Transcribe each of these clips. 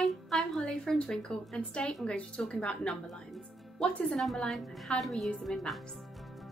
I'm Holly from Twinkl and today I'm going to be talking about number lines. What is a number line and how do we use them in maths?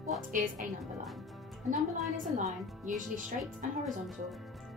What is a number line? A number line is a line, usually straight and horizontal,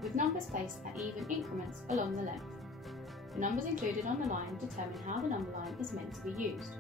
with numbers placed at even increments along the length. The numbers included on the line determine how the number line is meant to be used.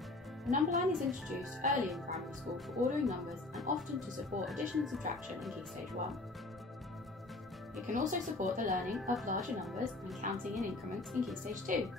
A number line is introduced early in primary school for ordering numbers and often to support addition and subtraction in Key Stage 1. It can also support the learning of larger numbers and counting in increments in Key Stage 2,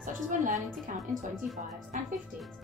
such as when learning to count in 25s and 50s,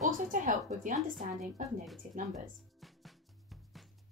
also to help with the understanding of negative numbers.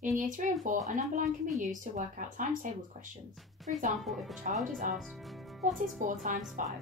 In Year 3 and 4, a number line can be used to work out times tables questions. For example, if a child is asked, what is 4 times 5?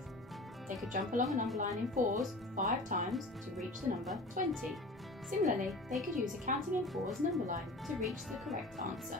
They could jump along a number line in fours 5 times to reach the number 20. Similarly, they could use a counting in fours number line to reach the correct answer.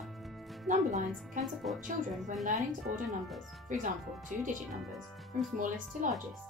Number lines can support children when learning to order numbers, for example, two-digit numbers, from smallest to largest,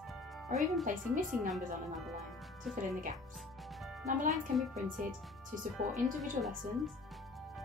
or even placing missing numbers on a number line to fill in the gaps. Number lines can be printed to support individual lessons,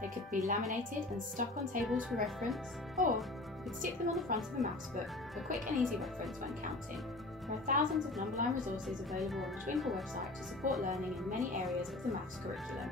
they could be laminated and stuck on tables for reference, or you could stick them on the front of a maths book for quick and easy reference when counting. There are thousands of number line resources available on the Twinkl website to support learning in many areas of the maths curriculum.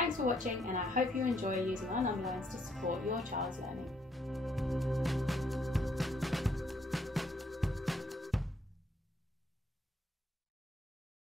Thanks for watching and I hope you enjoy using our number lines to support your child's learning.